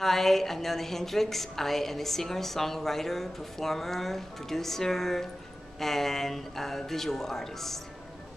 Hi, I'm Nona Hendryx. I am a singer, songwriter, performer, producer, and a visual artist.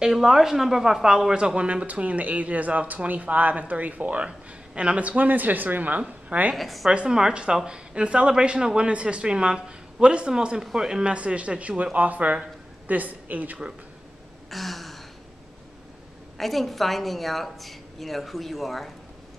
A large number of our followers are women between the ages of 25 and 34. And um, it's Women's History Month, right? Yes. First of March. So, in celebration of Women's History Month, what is the most important message that you would offer this age group? I think finding out, you know, who you are,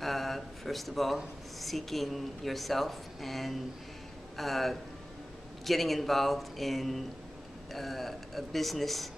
uh, first of all, seeking yourself and uh, getting involved in uh, a business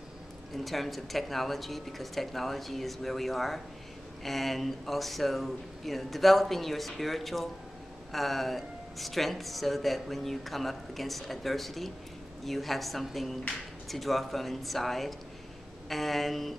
in terms of technology because technology is where we are. And also you know developing your spiritual uh, strength so that when you come up against adversity you have something to draw from inside. And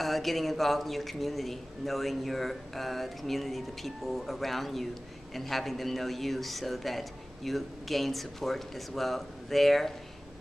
uh, getting involved in your community, knowing your uh, the community, the people around you, and having them know you, so that you gain support as well there,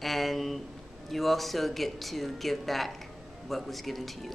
and you also get to give back what was given to you.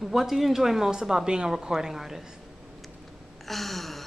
What do you enjoy most about being a recording artist? Ah,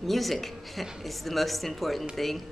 music is the most important thing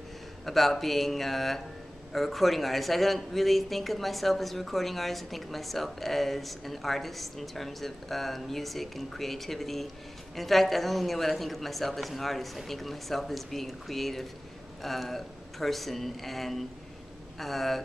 about being uh, a recording artist. I don't really think of myself as a recording artist. I think of myself as an artist in terms of uh, music and creativity. In fact, I don't even know what I think of myself as an artist. I think of myself as being a creative uh, person, and uh,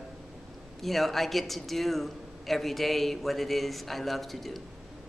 you know, I get to do every day what it is I love to do.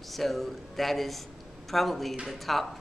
So that is probably the top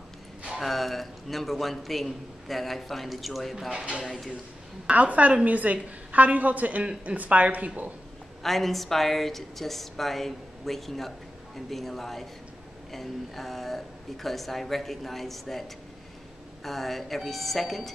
uh, number one thing that I find the joy about what I do. Outside of music, how do you hope to in- inspire people? I'm inspired just by waking up and being alive, and uh, because I recognize that uh, every second,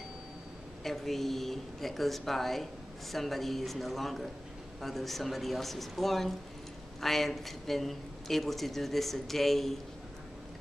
every that goes by, somebody is no longer. Although somebody else is born, I have been able to do this a day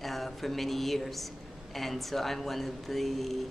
uh, for many years, and so I'm one of the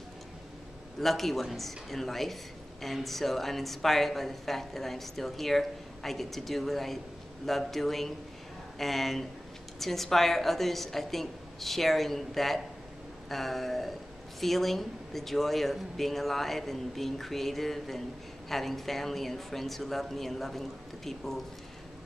lucky ones in life. And so I'm inspired by the fact that I'm still here. I get to do what I love doing. And to inspire others, I think sharing that uh, feeling, the joy of being alive and being creative and having family and friends who love me and loving the people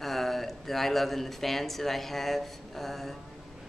uh, that I love and the fans that I have, uh,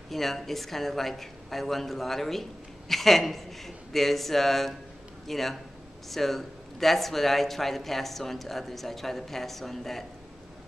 you know, it's kind of like I won the lottery. and there's, uh, you know, so that's what I try to pass on to others. I try to pass on that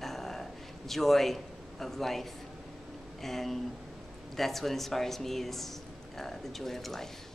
uh, joy of life, and that's what inspires me is uh, the joy of life.